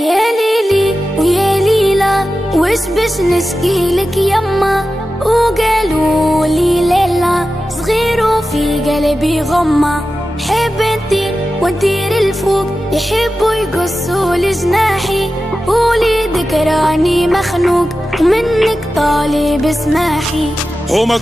يا ليلي ويا ليلى وش باش نشكي لك يما؟ وقالوا لي ليلى صغير وفي قلبي غمة. حب نطير ونطير الفوق يحبوا يقصوا لجناحي. ولي ذكراني مخنوق ومنك طالب اسماحي هما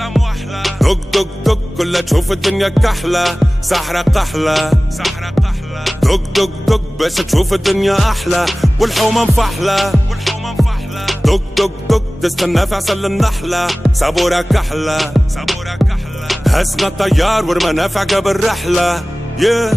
كلها موحلة دق دق دق كلها تشوف الدنيا كحلة. سحرة قحلة. سحرة قحلة. دق دق دق بس تشوف الدنيا أحلى. والحومة مفحلة والحومة مفحلة دق دق دق تستنى في عسل النحلة. صبورة كحلة. صبورة كحلة. هزنا الطيار ورمى نافع قبل رحلة. Yeah.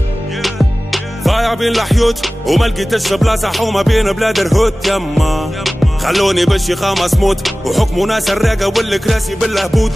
ضايع بين الحيوت وما لقيتش بلاصة حومة بين بلاد الهوت. يما. خلوني موت. وحكموا ناس الراقة والكراسي بالهبوط.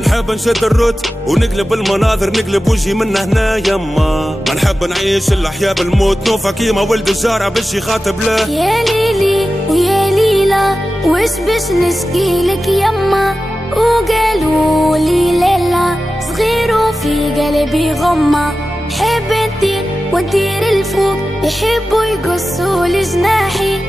نحب نشد الروت ونقلب المناظر نقلب وجهي من هنا يما. ما نحب نعيش الأحياء بالموت. نوفا كيما ولد الجارة باش يخاطب له. يا ليلي ويا ليلى وش باش نشكي لك يما؟ وقالوا لي ليلى صغير وفي قلبي غمة. حب نطير ونطير الفوق يحبوا يقصوا لجناحي. ولي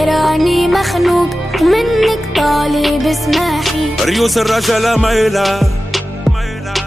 ذكراني مخنوق ومنك طالب اسماحي ريوس الرجالة ميلة.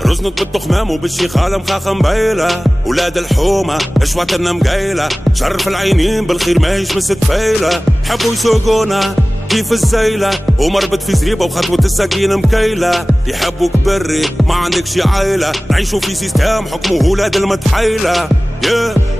رزنت بالتخمام وبالشيخالة مخاخة مبيلة ولاد الحومة اشواتنا مقيلة شرف العينين بالخير ما هيش مس تفيلة حبوا يسوقونا كيف الزيلة ومربط في زريبة وخطوة السكين مكيلة. يحبوك بري ما عندك شي عيلة. نعيشوا في سيستم حكمه ولاد المتحيلة. Yeah.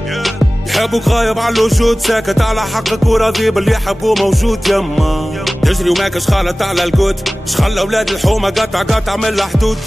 يحبوك غايب على الوجود ساكت على حقك وراضي باللي يحبوه موجود. يما. تجري وماكش خالط على القوت شخلى أولاد الحومة قطع قطع من الحدود.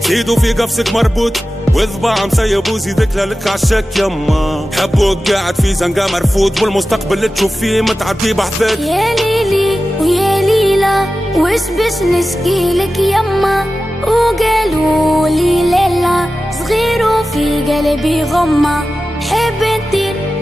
زيدوا في قفصك مربوط. وذباع مسيب وزيدك لك عشاك يما. حبوك قاعد في زنقة مرفوض. والمستقبل اللي تشوف فيه متعدي بحثك يا ليلي ويا ليلى وش باش نشكي لك يما؟ وقالوا لي ليلى صغير وفي قلبي حب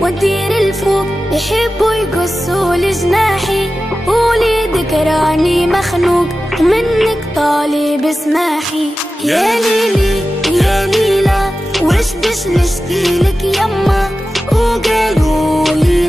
ونطير الفوق يحبوا يقصوا لجناحي. ولي ذكراني مخنوق ومنك طالب اسماحي يا ليلي يا ليلى وش باش نشكي لك يما؟ وقالوا لي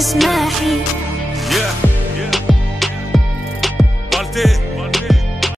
اسمحي yeah.